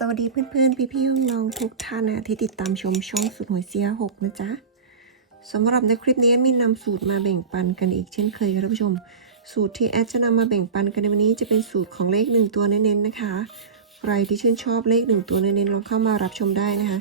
สวัสดีเพื่อนๆ พี่ๆน้องๆทุกท่านนะที่ติดตามชมช่องสุดหวยเสียหกนะจ๊ะสำหรับในคลิปนี้มีนำสูตรมาแบ่งปันกันอีกเช่นเคยค่ะท่านผู้ชม สูตรที่แอดจะนำมาแบ่งปันกันในวันนี้จะเป็นสูตรของเลขหนึ่งตัวเน้นๆนะคะ ใครที่ชื่นชอบเลขหนึ่งตัวเน้นๆลองเข้ามารับชมได้นะคะ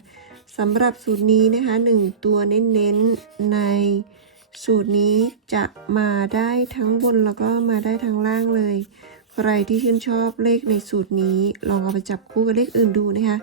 สำหรับสูตรนี้นะคะหนึ่งตัวเน้นๆในสูตรนี้จะมาได้ทั้งบนแล้วก็มาได้ทั้งล่างเลย ใครที่ชื่นชอบเลขในสูตรนี้ ลองเอาไปจับคู่กับเลขอื่นดูนะคะ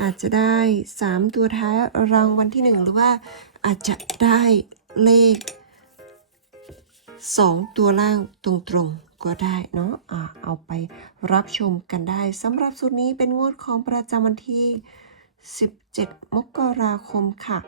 อาจจะได้ 3 ตัวท้ายรางวัลที่ 1 หรือว่าอาจจะได้เลข 2 ตัวล่างตรงๆก็ได้เนาะอ่าเอาไปรับชมกันได้สำหรับสูตรนี้เป็นงวดของประจำวันที่ 17 มกราคมค่ะ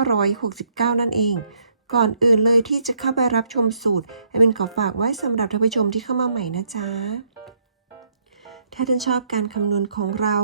2569 นั่นเอง ก่อนอื่นเลยที่จะเข้าไปรับชมสูตรให้เป็นขอฝากไว้สำหรับท่านผู้ชมที่เข้ามาใหม่นะจ๊ะ ถ้าท่านชอบการคำนวณของเรา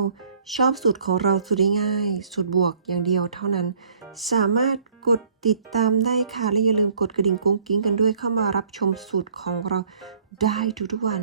ชอบสูตรของเราสูตรได้ง่าย สูตรบวกอย่างเดียวเท่านั้น สามารถกดติดตามได้ค่ะ และอย่าลืมกดกระดิ่งกุ้งกิ้งกันด้วยเข้ามารับชมสูตรของเราได้ทุกวัน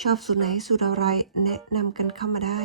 ชอบสูตรไหนสูตรอะไรแนะนำกันเข้ามาได้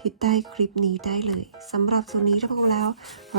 ที่ใต้คลิปนี้ได้เลยสำหรับสูตรนี้ถ้าพร้อมแล้ว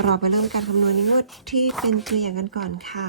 เราไปเริ่มการคำนวณในงวดที่เป็นตัวอย่างกันก่อนค่ะ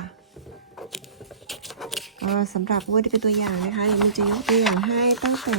ก็สำหรับงวดที่เป็นตัวอย่างนะคะเดี๋ยวมันจะยกตัวอย่างให้ตั้งแต่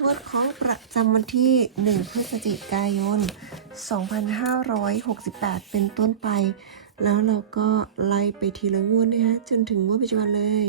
งวดของประจำวันที่ 1 พฤศจิกายน 2568 เป็นต้นไป แล้วเราก็ไล่ไปทีละงวดนะคะจนถึงงวดปัจจุบันเลย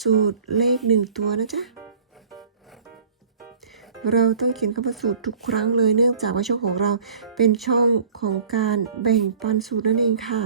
สูตรเลข 1 ตัวนะจ๊ะ เราต้องเขียนคำว่าสูตรทุกครั้งเลย เนื่องจากว่าช่องของเราเป็นช่องของการแบ่งปันสูตรนั่นเองค่ะ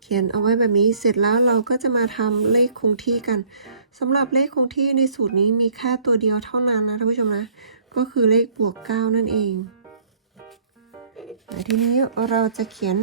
เขียนเอาไว้แบบนี้เสร็จแล้วเราก็จะมาทำเลขคงที่กันสำหรับเลขคงที่ในสูตรนี้มีแค่ตัวเดียวเท่านั้นนะท่านผู้ชมนะ ก็คือเลขบวก 9 นั่นเองทีนี้เราจะเขียน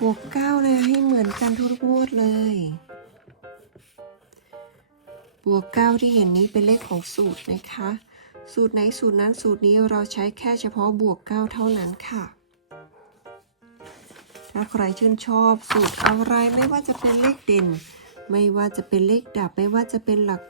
บวก 9 เลยให้เหมือนกันทุกงวดเลย บวก9ที่เห็นนี้เป็นเลขของสูตรนะคะ สูตรไหนสูตรนั้นสูตรนี้เราใช้แค่เฉพาะบวก9เท่านั้นค่ะ ถ้าใครชื่นชอบสูตรอะไรไม่ว่าจะเป็นเลขเด่น ไม่ว่าจะเป็นเลขดับ ไม่ว่าจะเป็นหลัก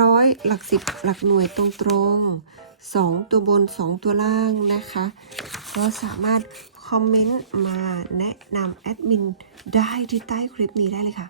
ร้อยหลักสิบหลักหน่วยตรงๆสองตัวบนสองตัวล่างนะคะ ก็สามารถคอมเมนต์มาแนะนำแอดมินได้ที่ใต้คลิปนี้ได้เลยค่ะ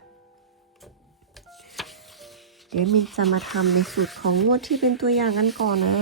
เดี๋ยวมินจะมาทำในสูตรของงวดที่เป็นตัวอย่างกันก่อนนะ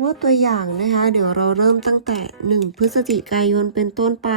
งวดตัวอย่างนะคะ เดี๋ยวเราเริ่มตั้งแต่ 1 พฤศจิกายนเป็นต้นไป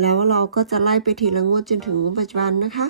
แล้วเราก็จะไล่ไปทีละงวดจนถึงงวดปัจจุบันนะคะ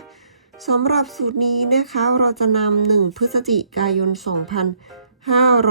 สำหรับสูตรนี้นะคะเราจะนำ1พฤศจิกายน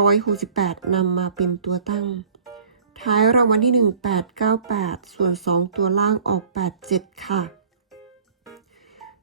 2568นำมาเป็นตัวตั้ง ท้ายรางวัลที่ 1898 ส่วน 2 ตัวล่างออก 87 ค่ะ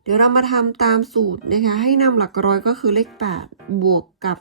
เดี๋ยวเรามาทำตามสูตรนะคะ ให้นำหลักร้อยก็คือเลข 8 บวกกับ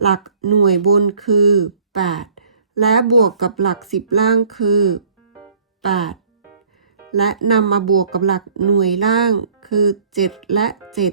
หลักหน่วยบนคือ 8 และบวกกับหลัก 10 ล่างคือ 8 และนำมาบวกกับหลักหน่วยล่างคือ 7 และ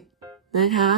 7 นะคะ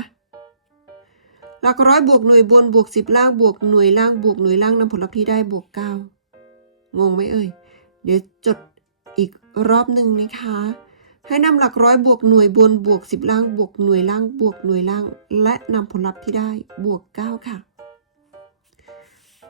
หลักร้อยบวกหน่วยบนบวก 10 ล่างบวกหน่วยล่างบวกหน่วยล่างนำผลลัพธ์ที่ได้บวก 9 งงไหมเอ่ย เดี๋ยวจดอีกรอบหนึ่งนะคะ ให้นำหลักร้อยบวกหน่วยบนบวก 10 ล่างบวกหน่วยล่างบวกหน่วยล่าง และนำผลลัพธ์ที่ได้บวก 9 ค่ะ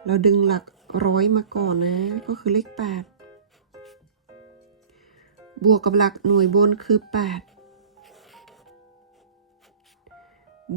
เราดึงหลักร้อยมาก่อนนะ ก็คือเลข 8 บวกกับหลักหน่วยบนคือ 8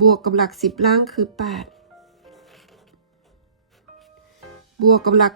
บวกกับหลัก 10 ล่างคือ 8 บวกกับหลัก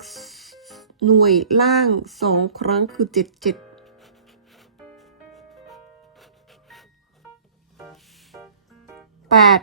หน่วยล่าง 2 ครั้งคือ 7 7 แปด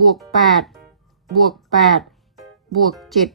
บวกแปดบวกแปดบวกเจ็ด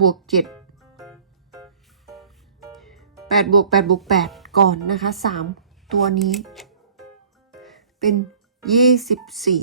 บวกเจ็ดแปดบวกแปดบวกแปดก่อนนะคะสามตัวนี้ เป็นยี่สิบสี่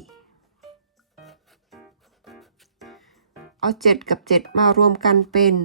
เอาเจ็ดกับเจ็ดมารวมกันเป็น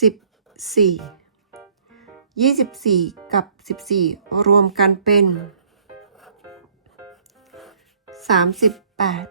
สิบสี่ยี่สิบสี่กับสิบสี่รวมกันเป็น สามสิบแปด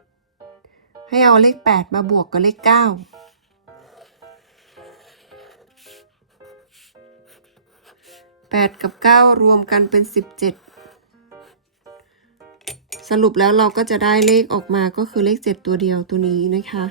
ให้เอาเลขแปดมาบวกกับเลขเก้าแปดกับเก้ารวมกันเป็นสิบเจ็ดสรุปแล้วเราก็จะได้เลขออกมาก็คือเลข 7 ตัวเดียวตัวนี้นะคะ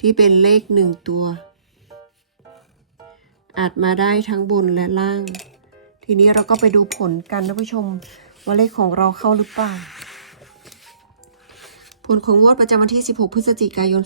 ที่เป็นเลข 1 ตัว อาจมาได้ทั้งบนและล่าง ทีนี้เราก็ไปดูผลกันนะผู้ชม ว่าเลขของเราเข้าหรือเปล่า ผลของงวดประจำวันที่ 16 พฤศจิกายน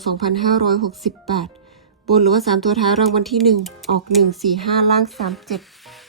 2568 บนหรือว่า 3 ตัวท้ายรางวัลที่ 1 ออก 1 4 5 ล่าง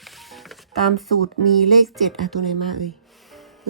37 ตามสูตรมีเลข 7 อะ ตัวไหนมาเอ่ย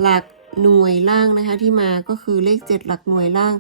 หลักหน่วยล่างนะคะที่มาก็คือเลข 7 หลักหน่วยล่าง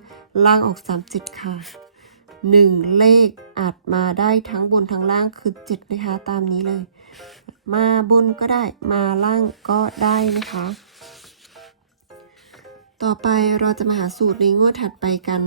ล่างออก 37 ค่ะ 1 เลขอาจมาได้ทั้งบนทั้งล่างคือ 7 นะคะ ตามนี้เลย มาบนก็ได้ มาล่างก็ได้นะคะ ต่อไปเราจะมาหาสูตรในงวดถัดไปกัน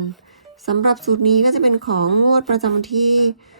สำหรับสูตรนี้ก็จะเป็นของงวดประจำวันที่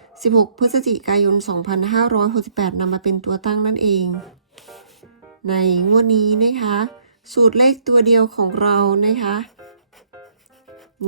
16 พฤศจิกายน 2568นำมาเป็นตัวตั้งนั่นเอง ในงวดนี้นะคะ สูตรเลขตัวเดียวของเรานะคะ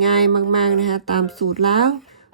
ง่ายมากๆนะคะ ตามสูตรแล้ว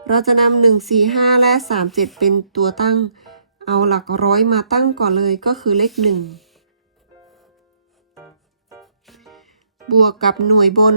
เราจะนำ1 4 5 และ 3 7 เป็นตัวตั้ง เอาหลักร้อยมาตั้งก่อนเลยก็คือเลข 1 บวกกับหน่วยบน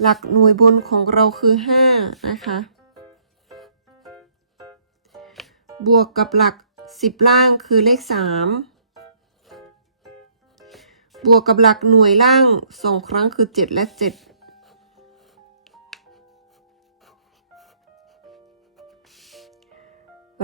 หลักหน่วยบนของเราคือ 5 นะคะ บวกกับหลัก 10 ล่างคือเลข 3 บวกกับหลักหน่วยล่างสองครั้งคือ 7 และ 7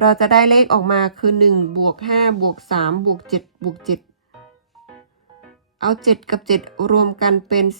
เราจะได้เลขออกมาคือ 1 บวก 5 บวก 3 บวก 7 บวก 7 เอา 7 กับ 7 รวมกันเป็น 14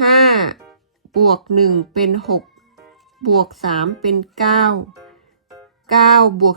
5 บวก 1 เป็น 6 บวก 3 เป็น 9 9 บวก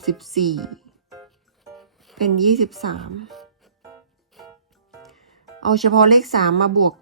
14 เป็น 23 เอาเฉพาะเลข 3 มาบวก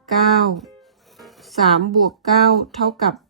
9 3 บวก 9 เท่ากับ 12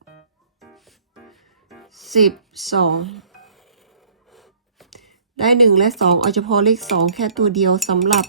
ได้ 1 และ 2 เอาเฉพาะเลข 2 แค่ตัวเดียวสำหรับ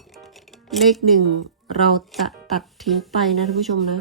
เลข 1 เราจะตัดทิ้งไปนะท่านผู้ชมนะ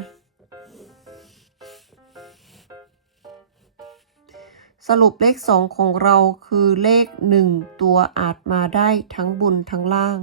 สรุปเลข 2 ของเราคือเลข 1 ตัวอาจมาได้ทั้งบนทั้งล่าง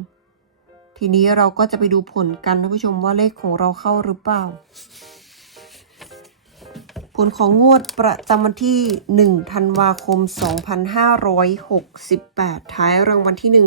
ทีนี้เราก็จะไปดูผลกันท่านผู้ชมว่าเลขของเราเข้าหรือเปล่า ผลของงวดประจำวันที่ 1 ธันวาคม 2568 ท้ายรางวัลที่ 1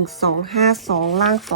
252 ล่าง 22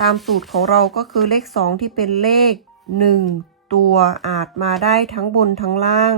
ตามสูตรของเราก็คือเลข 2 ที่เป็นเลข 1 ตัวอาจมาได้ทั้งบนทั้งล่าง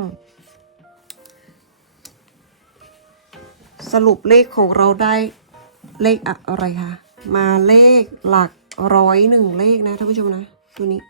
สรุปเลขของเราได้เลขอะไรคะ มาเลขหลักร้อยหนึ่งเลขนะท่านผู้ชมนะ ตัวนี้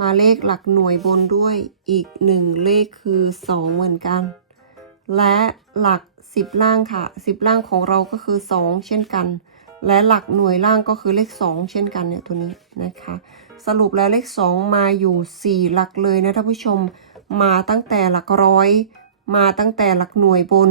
มาเลขหลักหน่วยบนด้วยอีกหนึ่งเลขคือสองเหมือนกัน และหลักสิบล่างค่ะสิบล่างของเราก็คือสองเช่นกัน และหลักหน่วยล่างก็คือเลขสองเช่นกันเนี่ยตัวนี้นะคะ สรุปแล้วเลขสองมาอยู่สี่หลักเลยนะท่านผู้ชมมาตั้งแต่หลักร้อย มาตั้งแต่หลักหน่วยบน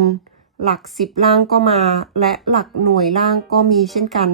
หลักสิบล่างก็มา และหลักหน่วยล่างก็มีเช่นกัน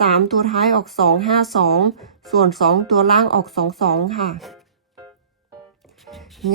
สามตัวท้ายออกสองห้าสองส่วนสองตัวล่างออกสองสองค่ะ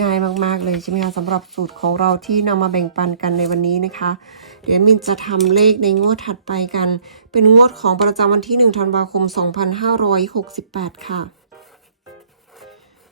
ง่ายมาก ๆ เลยใช่ไหมคะสำหรับสูตรของเราที่นำมาแบ่งปันกันในวันนี้นะคะ เดี๋ยวมินจะทำเลขในงวดถัดไปกัน เป็นงวดของประจำวันที่1ธันวาคม 2568 ค่ะ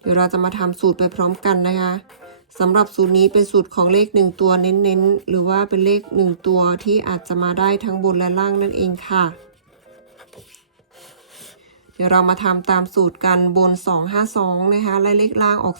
เดี๋ยวเราจะมาทำสูตรไปพร้อมกันนะคะสำหรับสูตรนี้เป็นสูตรของเลข 1 ตัวเน้นๆ หรือว่าเป็นเลข 1 ตัวที่อาจจะมาได้ทั้งบนและล่างนั่นเองค่ะ ดี๋ยวเรามาทำตามสูตรกันบน 252 นะคะและเลขล่างออก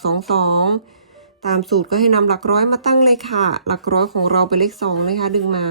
22 ตามสูตรก็ให้นำหลักร้อยมาตั้งเลยค่ะ หลักร้อยของเราเป็นเลข 2 นะคะ ดึงมา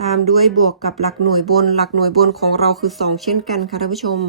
ตามด้วยบวกกับหลักหน่วยบน หลักหน่วยบนของเราคือ 2 เช่นกันค่ะท่านผู้ชม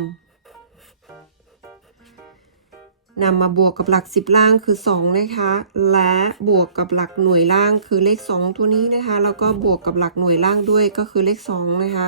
นำมาบวกกับหลัก 10 ล่างคือ 2 นะคะ และบวกกับหลักหน่วยล่างคือเลข 2 ตัวนี้นะคะ แล้วก็บวกกับหลักหน่วยล่างด้วยก็คือเลข 2 นะคะ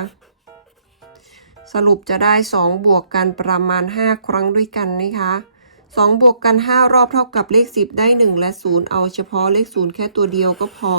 สรุปจะได้ 2 บวกกันประมาณ 5 ครั้งด้วยกันนะคะ2บวกกัน 5 รอบเท่ากับเลข 10 ได้ 1 และ 0 เอาเฉพาะเลข 0 แค่ตัวเดียวก็พอ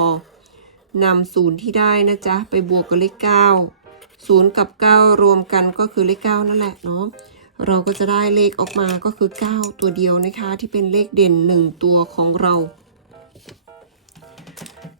นำศูนย์ที่ได้นะจ๊ะ ไปบวกกับเลข 9 0 กับ 9 รวมกันก็คือเลข 9 นั่นแหละเนาะเราก็จะได้เลขออกมาก็คือ 9 ตัวเดียวนะคะ ที่เป็นเลขเด่น 1 ตัวของเรา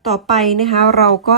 ต่อไปนะคะเราก็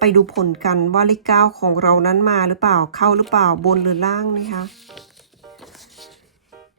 ไปดูผลกันว่าเลข9ของเรานั้นมาหรือเปล่าเข้าหรือเปล่าบนหรือล่างนะคะ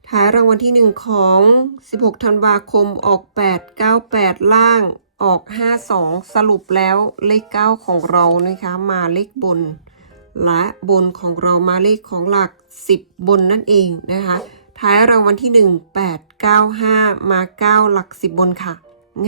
ท้ายรางวัลที่ 1 ของ 16 ธันวาคมออก 8 98 ล่างออก 52 สรุปแล้วเลข 9 ของเรานะคะ มาเลขบน และบนของเรามาเลขของหลัก 10 บนนั่นเองนะคะ ท้ายรางวัลที่ 1 8 9 5 มา 9 หลัก 10 บนค่ะ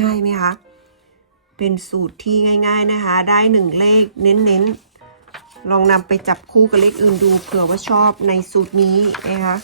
ง่ายไหมคะ เป็นสูตรที่ง่ายๆนะคะ ได้1เลขเน้นๆ ลองนำไปจับคู่กับเลขอื่นดูเผื่อว่าชอบในสูตรนี้นะคะ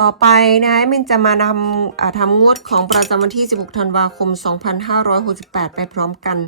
ต่อไปนะคะมินจะมาทำทำงวดของประจำวันที่ 16 ธันวาคม 2568 ไปพร้อมกัน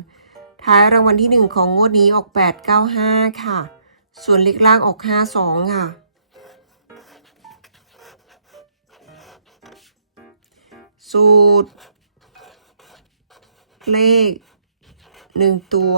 ท้ายรางวัลที่ 1 ของงวดนี้ออก 895 ค่ะ ส่วนเลขล่างออก 52 ค่ะ สูตร เลข1ตัว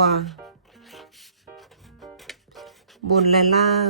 บนและล่าง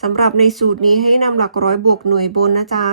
สำหรับในสูตรนี้ให้นำหลักร้อยบวกหน่วยบนนะจ๊ะ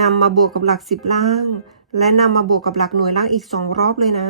นำมาบวกกับหลักสิบล่าง และนำมาบวกกับหลักหน่วยล่างอีก2รอบเลยนะ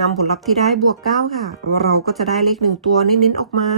นำผลลัพธ์ที่ได้บวก 9 ค่ะ เราก็จะได้เลข1ตัวเน้นๆออกมา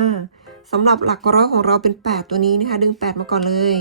สำหรับหลักร้อยของเราเป็น 8 ตัวนี้นะคะ ดึง 8 มาก่อนเลย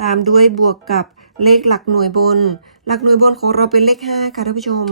ตามด้วยบวกกับเลขหลักหน่วยบน หลักหน่วยบนของเราเป็นเลข 5 ค่ะท่านผู้ชม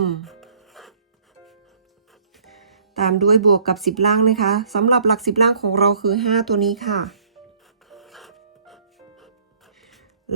ตามด้วยบวกกับ 10 ล่างนะคะสำหรับหลัก 10 ล่างของเราคือ 5 ตัวนี้ค่ะ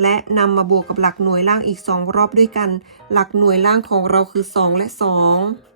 และนำมาบวกกับหลักหน่วยล่างอีก 2 รอบด้วยกัน หลักหน่วยล่างของเราคือ 2 และ 2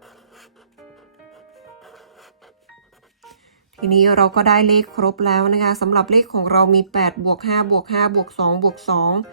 ทีนี้เราก็ได้เลขครบแล้วนะคะสำหรับเลขของเรามี8บวก5บวก5บวก2บวก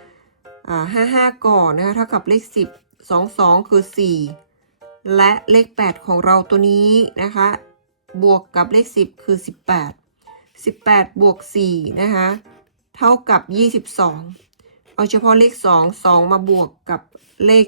2อ่า5 5 ก่อนนะคะเท่ากับเลข 10 2 2 คือ 4 และเลข 8 ของเราตัวนี้นะคะ บวกกับเลข 10 คือ 18 18 บวก4นะคะเท่ากับ 22 เอาเฉพาะเลข 2 2 มาบวกกับเลข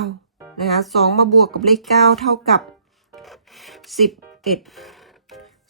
9 นะคะ2มาบวกกับเลข 9 เท่ากับ 11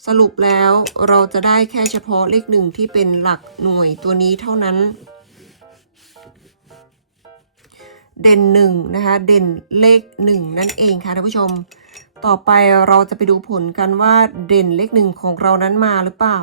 สรุปแล้วเราจะได้แค่เฉพาะเลข1ที่เป็นหลักหน่วยตัวนี้เท่านั้น เด่นหนึ่งนะคะ เด่นเลขหนึ่งนั่นเองค่ะท่านผู้ชม ต่อไปเราจะไปดูผลกันว่าเด่นเลขหนึ่งของเรานั้นมาหรือเปล่า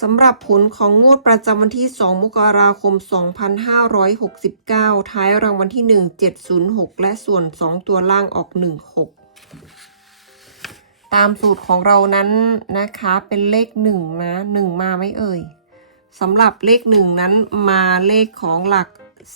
สำหรับผลของงวดประจำวันที่ 2 มกราคม 2569 ท้ายรางวัลที่ 1 706 และส่วน 2 ตัวล่างออก 16 ตามสูตรของเรานั้นนะคะเป็นเลข1นะ1มาไม่เอ่ยสำหรับเลขหนึ่งนั้นมาเลขของหลัก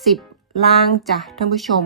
10ล่างจ้ะท่านผู้ชม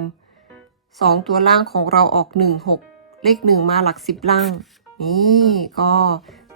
2ตัวล่างของเราออก1 6เลข1มาหลัก10ล่าง นี่ก็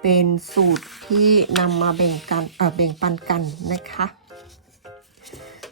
เป็นสูตรที่นำมาแบ่งกันเออแบ่งปันกันนะคะ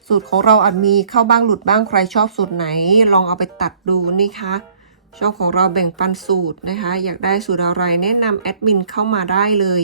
สูตรของเราอาจมีเข้าบ้างหลุดบ้างใครชอบสูตรไหน ลองเอาไปตัดดูนี่คะ ช่องของเราแบ่งปันสูตรนะคะ อยากได้สูตรอะไรแนะนำแอดมินเข้ามาได้เลย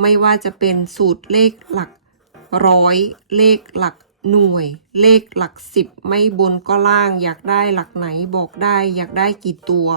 ไม่ว่าจะเป็นสูตรเลขหลักร้อยเลขหลักหน่วย เลขหลักสิบไม่บนก็ล่าง อยากได้หลักไหนบอกได้ อยากได้กี่ตัว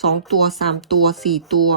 สองตัวสามตัวสี่ตัว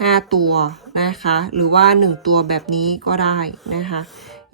ห้าตัวนะคะ หรือว่าหนึ่งตัวแบบนี้ก็ได้นะคะ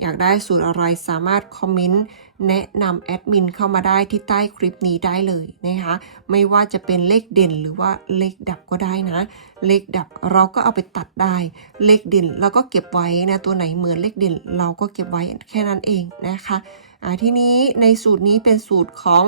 อยากได้สูตรอะไรสามารถคอมเมนต์แนะนำแอดมินเข้ามาได้ที่ใต้คลิปนี้ได้เลยนะคะ ไม่ว่าจะเป็นเลขเด่นหรือว่าเลขดับก็ได้นะ เลขดับเราก็เอาไปตัดได้ เลขเด่นเราก็เก็บไว้นะตัวไหนเหมือนเลขเด่น เราก็เก็บไว้แค่นั้นเองนะคะอ่าทีนี้ในสูตรนี้เป็นสูตรของ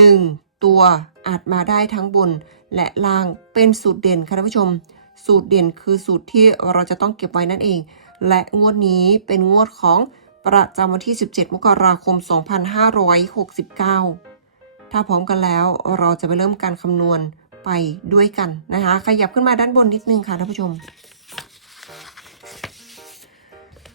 1 ตัวอาจมาได้ทั้งบนและล่างเป็นสูตรเด่นค่ะท่านผู้ชม สูตรเด่นคือสูตรที่เราจะต้องเก็บไว้นั่นเอง และงวดนี้เป็นงวดของประจำวันที่ 17 มกราคม 2569 ถ้าพร้อมกันแล้วเราจะไปเริ่มการคำนวณไปด้วยกันนะคะ ขยับขึ้นมาด้านบนนิดนึงค่ะท่านผู้ชม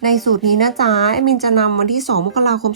ในสูตรนี้นะจ๊ะแอมินจะนำวันที่ 2 มกราคม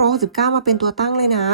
2569 มาเป็นตัวตั้งเลยนะ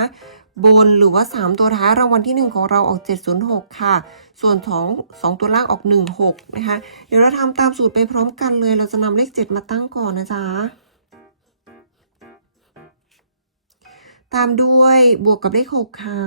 บนหรือว่า 3 ตัวท้ายรางวัลที่ 1 ของเราออก 706 ค่ะ ส่วน2 2ตัวล่างออก 16 นะคะ เดี๋ยวเราทำตามสูตรไปพร้อมกันเลย เราจะนำเลข 7 มาตั้งก่อนนะจ๊ะ ตามด้วยบวกกับเลข 6 ค่ะ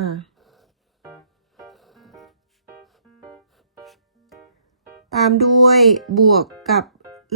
ตามด้วยบวกกับ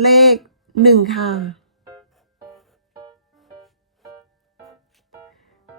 เลข 1 ค่ะ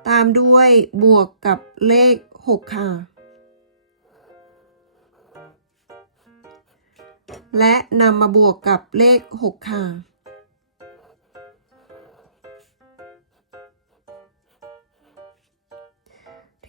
ตามด้วยบวกกับเลข 6 ค่ะ และนำมาบวกกับเลข 6 ค่ะ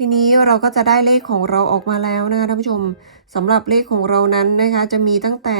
ทีนี้เราก็จะได้เลขของเราออกมาแล้วนะคะท่านผู้ชมสำหรับเลขของเรานั้นนะคะจะมีตั้งแต่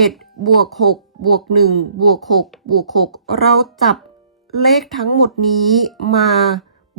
7 บวก 6 บวก 1 บวก 6 บวก 6 เราจับเลขทั้งหมดนี้มา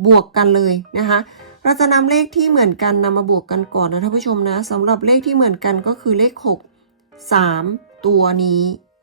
บวกกันเลยนะคะเราจะนำเลขที่เหมือนกันนำมาบวกกันก่อนนะท่านผู้ชมนะสำหรับเลขที่เหมือนกันก็คือเลข 6 3 ตัวนี้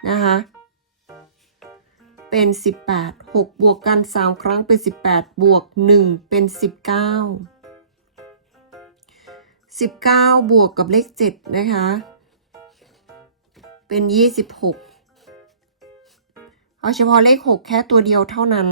นะคะเป็น 18 6 บวกกัน 3 ครั้งเป็น 18 บวก 1 เป็น 19 19 บวกกับเลข 7 นะคะ เป็น 26 เอาเฉพาะเลข 6 แค่ตัวเดียวเท่านั้น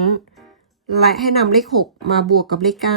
และให้นำเลข 6 มาบวกกับเลข 9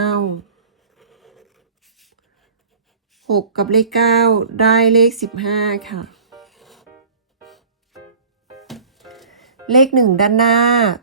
6 กับเลข 9 ได้เลข 15 ค่ะ เลข1ด้านหน้า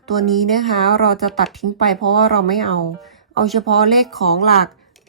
ตัวนี้นะคะ เราจะตัดทิ้งไปเพราะว่าเราไม่เอา เอาเฉพาะเลขของหลัก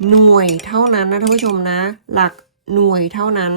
หน่วยเท่านั้นนะท่านผู้ชมนะ หลักหน่วยเท่านั้น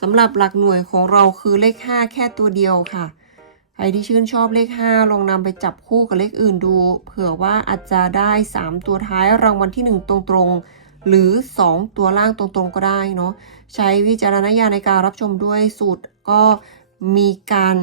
สำหรับหลักหน่วยของเราคือเลข 5 แค่ตัวเดียวค่ะ ใครที่ชื่นชอบเลข 5 ลองนำไปจับคู่กับเลขอื่นดู เผื่อว่าอาจจะได้ 3 ตัวท้ายรางวัลที่ 1 ตรงๆ หรือ 2 ตัวล่างตรงๆ ก็ได้เนาะ ใช้วิจารณญาณในการรับชมด้วยสูตรก็มีการ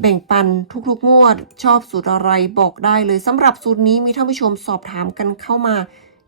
แบ่งปันทุกๆงวด ชอบสูตรอะไรบอกได้เลยสำหรับสูตรนี้มีท่านผู้ชมสอบถามกันเข้ามา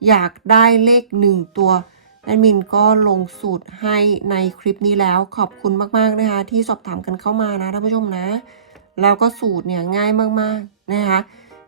อยากได้เลข1ตัวแอดมินก็ลงสูตรให้ในคลิปนี้แล้วขอบคุณมากๆนะคะ ที่สอบถามกันเข้ามานะท่านผู้ชมนะ แล้วก็สูตรเนี่ยง่ายมากๆนะคะ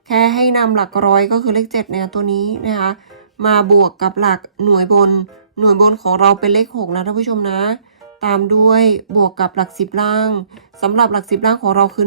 แค่ให้นำหลักร้อยก็คือเลข7เนี่ยตัวนี้นะคะมาบวกกับหลักหน่วยบนหน่วยบนของเราเป็นเลข 6 นะท่านผู้ชมนะ ตามด้วยบวกกับหลัก10ล่างสำหรับหลัก10ล่างของเราคือ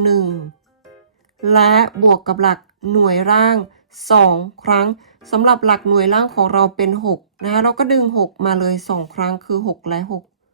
1 และบวกกับหลักหน่วยร่าง 2 ครั้งสำหรับหลักหน่วยล่างของเราเป็น6นะคะเราก็ดึง 6 มาเลย 2 ครั้งคือ 6 และ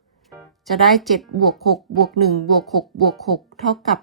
6 จะได้ 7 บวก 6 บวก 1 บวก 6 บวก 6 เท่ากับ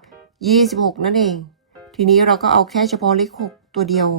26 นั่นเอง ทีนี้เราก็เอาแค่เฉพาะเลข 6 ตัวเดียว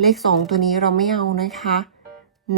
เลข 2 ตัวนี้เราไม่เอานะคะ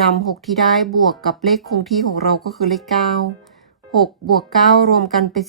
นำ6ที่ได้บวกกับเลขคงที่ของเราก็คือเลข 9 6 บวก 9 รวมกันเป็น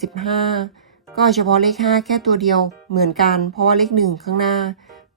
15 ก็เอาเฉพาะเลข 5 แค่ตัวเดียวเหมือนกัน เพราะว่าเลข 1 ข้างหน้า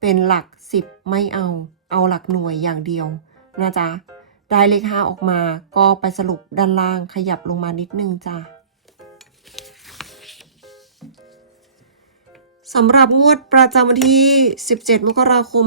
เป็นหลัก 10 ไม่เอา เอาหลักหน่วยอย่างเดียวนะจ๊ะ ได้เลข 5 ออกมาก็ไปสรุปด้านล่างขยับลงมานิดนึงจ้ะ สำหรับงวดประจำวันที่ 17 มกราคม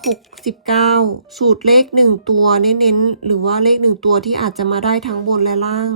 2569 สูตรเลข 1 ตัวเน้นๆ หรือว่าเลข 1 ตัวที่อาจจะมาได้ทั้งบนและล่าง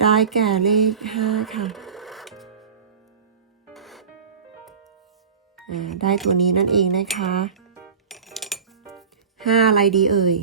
ได้แก่เลข 5 ค่ะอ่าได้ตัวนี้นั่นเองนะคะ 5 อะไรดีเอ่ย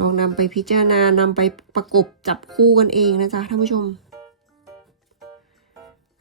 ลองนำไปพิจารณานำไปประกบจับคู่กันเองนะจ๊ะท่านผู้ชม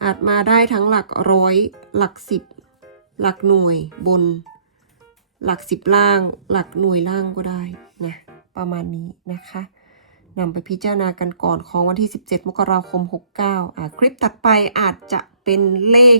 อาจมาได้ทั้งหลักร้อย หลักสิบ หลักหน่วยบน หลักสิบล่าง หลักหน่วยล่างก็ได้นะประมาณนี้นะคะนำไปพิจารณากันก่อนของวันที่ 17 มกราคม 69อ่าคลิปถัดไปอาจจะเป็นเลข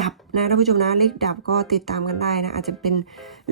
ดับนะท่านผู้ชมนะเลขดับก็ติดตามกันได้นะอาจจะเป็น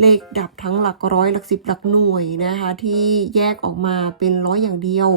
เลขดับทั้งหลักร้อยหลักสิบหลักหน่วยนะคะที่แยกออกมาเป็นร้อยอย่างเดียว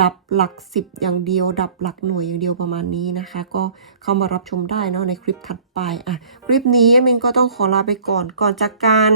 ดับหลักสิบอย่างเดียว ดับหลักหน่วยอย่างเดียวประมาณนี้นะคะ ก็เข้ามารับชมได้เนาะในคลิปถัดไปอะคลิปนี้เอมินก็ต้องขอลาไปก่อนก่อนจากการ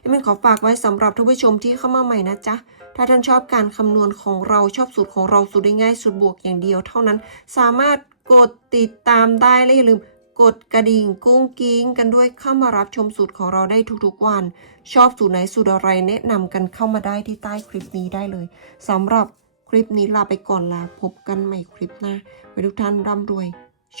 เอมินขอฝากไว้สำหรับท่านผู้ชมที่เข้ามาใหม่นะจ๊ะถ้าท่านชอบการคำนวณของเราชอบสูตรของเราสูตรได้ง่ายสูตรบวกอย่างเดียว เท่านั้นสามารถกดติดตามได้และอย่าลืมกดกระดิ่งกุ้งกิ้งกันด้วยเข้ามารับชมสูตรของเราได้ทุกๆวัน ชอบสูตรไหนสูตรอะไรแนะนำกันเข้ามาได้ที่ใต้คลิปนี้ได้เลยสำหรับ คลิปนี้ลาไปก่อนลาพบกันใหม่คลิปหน้าไว้ทุกท่านร่ำรวย โ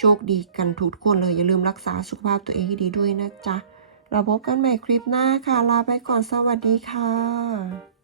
ชคดีกันทุกคนเลย อย่าลืมรักษาสุขภาพตัวเองให้ดีด้วยนะจ๊ะ เราพบกันใหม่คลิปหน้าค่ะ ลาไปก่อนสวัสดีค่ะ